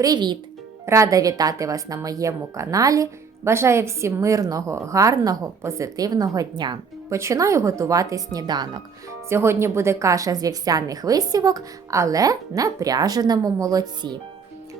Привіт! Рада вітати вас на моєму каналі. Бажаю всім мирного, гарного, позитивного дня. Починаю готувати сніданок. Сьогодні буде каша з вівсяних висівок, але на пряженому молоці.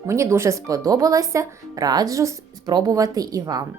Мені дуже сподобалося, раджу спробувати і вам.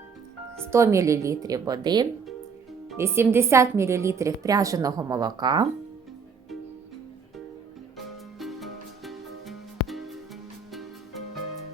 100 мл води, 80 мл пряженого молока,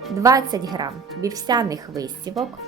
20 грам вівсяних висівок,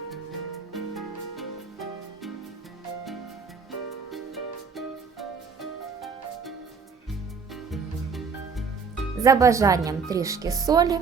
за бажанням трішки солі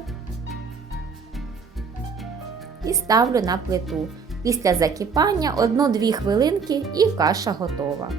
і ставлю на плиту. Після закипання 1-2 хвилинки і каша готова.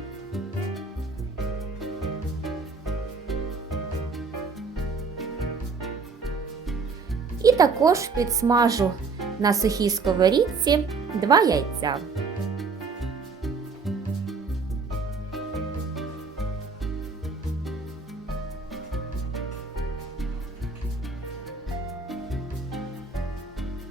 І також підсмажу на сухій сковорідці 2 яйця.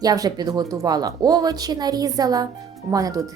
Я вже підготувала овочі, нарізала. У мене тут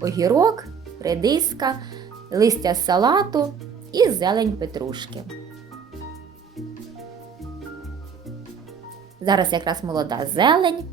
огірок, редиска, листя салату і зелень петрушки. Зараз якраз молода зелень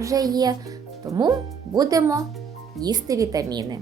вже є, тому будемо їсти вітаміни.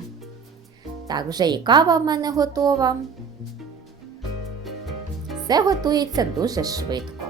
Так, вже і кава в мене готова. Все готується дуже швидко.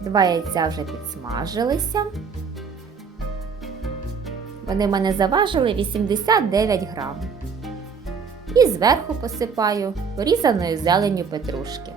Два яйця вже підсмажилися. Вони в мене заважили 89 грам. І зверху посипаю порізаною зеленню петрушки.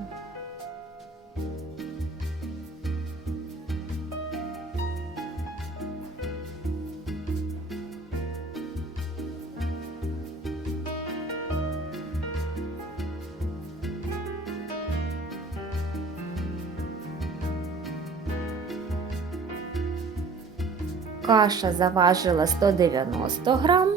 Каша заважила 190 грам.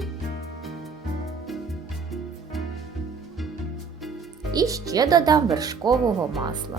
І ще додам вершкового масла.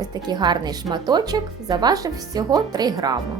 Ось такий гарний шматочок заважив всього 3 грама.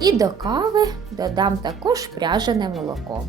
І до кави додам також пряжене молоко.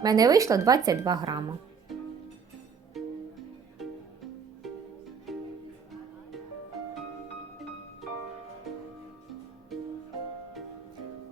У мене вийшло 22 грама.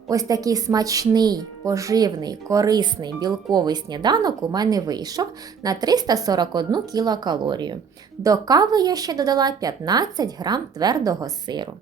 Ось такий смачний, поживний, корисний білковий сніданок у мене вийшов на 341 кілокалорію. До кави я ще додала 15 грам твердого сиру.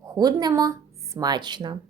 Худнемо смачно!